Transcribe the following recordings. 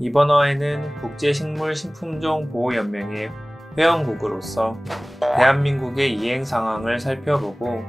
이번 화에는 국제식물식품종 보호연맹의 회원국으로서 대한민국의 이행 상황을 살펴보고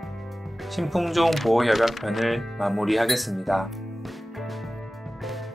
신품종 보호협약편을 마무리하겠습니다.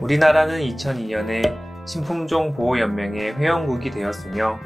우리나라는 2002년에 신품종 보호연맹의 회원국이 되었으며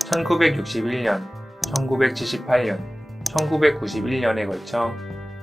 1961년, 1978년, 1991년에 걸쳐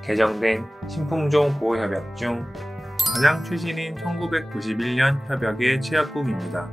개정된 신품종 보호협약 중 가장 최신인 1991년 협약의 취약국입니다.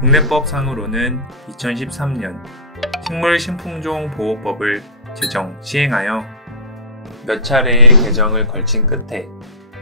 국내법상으로는 2013년 식물 신품종 보호법을 제정, 시행하여 몇 차례의 개정을 걸친 끝에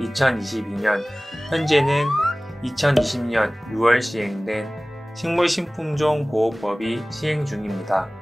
2022년 현재는 2020년 6월 시행된 식물 신품종 보호법이 시행 중입니다.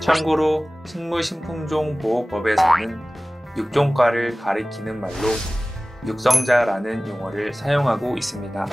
참고로 식물신품종 보호법에서는 육종과를 가리키는 말로 육성자라는 용어를 사용하고 있습니다.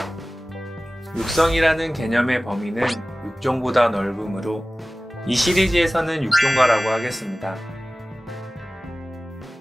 육성이라는 개념의 범위는 육종보다 넓으므로 이 시리즈에서는 육종과라고 하겠습니다.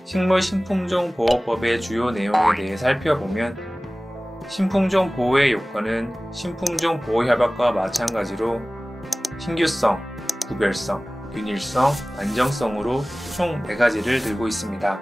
식물 신품종 보호법의 주요 내용에 대해 살펴보면 신품종 보호의 요건은 신품종 보호협약과 마찬가지로 신규성, 구별성, 균일성, 안정성으로 총 4가지를 들고 있습니다.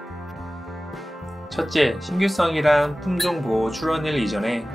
첫째, 신규성이란 품종보호 출원일 이전에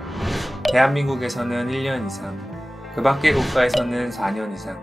대한민국에서는 1년 이상, 그 밖의 국가에서는 4년 이상,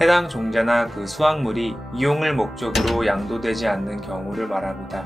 해당 종자나 그 수확물이 이용을 목적으로 양도되지 않는 경우를 말합니다.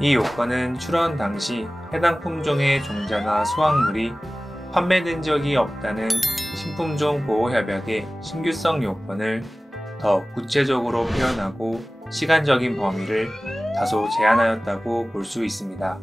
이 요건은 출원 당시 해당 품종의 종자나 수확물이 판매된 적이 없다는 신품종 보호협약의 신규성 요건을 더 구체적으로 표현하고 시간적인 범위를 다소 제한하였다고 볼 수 있습니다.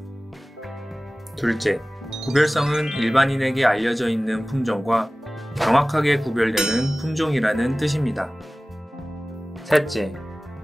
둘째, 구별성은 일반인에게 알려져 있는 품종과 정확하게 구별되는 품종이라는 뜻입니다. 셋째,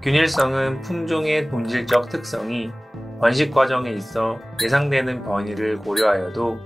균일성은 품종의 본질적 특성이 번식 과정에 있어 예상되는 변이를 고려하여도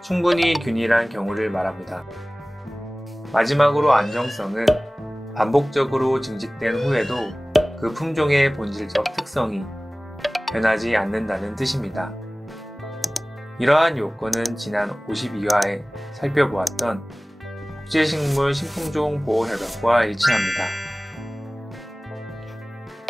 충분히 균일한 경우를 말합니다. 마지막으로 안정성은 반복적으로 증식된 후에도 그 품종의 본질적 특성이 변하지 않는다는 뜻입니다. 이러한 요건은 지난 52화에 살펴보았던 국제식물 신품종 보호협약과 일치합니다.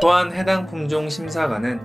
또한 해당 품종 심사관은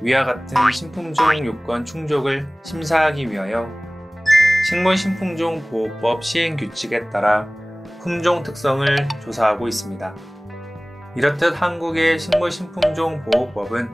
위와 같은 신품종 요건 충족을 심사하기 위하여 식물 신품종 보호법 시행 규칙에 따라 품종 특성을 조사하고 있습니다. 이렇듯 한국의 식물신품종 보호법은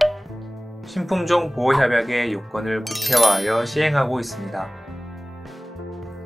신품종 보호협약의 요건을 구체화하여 시행하고 있습니다.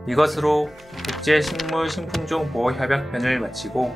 이것으로 국제식물신품종 보호협약편을 마치고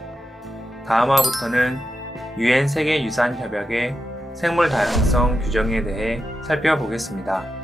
다음화부터는 유엔 세계유산협약의 생물 다양성 규정에 대해 살펴보겠습니다.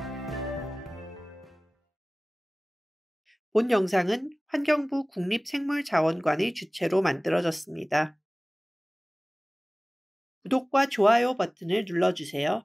본 영상은 환경부 국립생물자원관의 주체로 만들어졌습니다. 구독과 좋아요 버튼을 눌러주세요.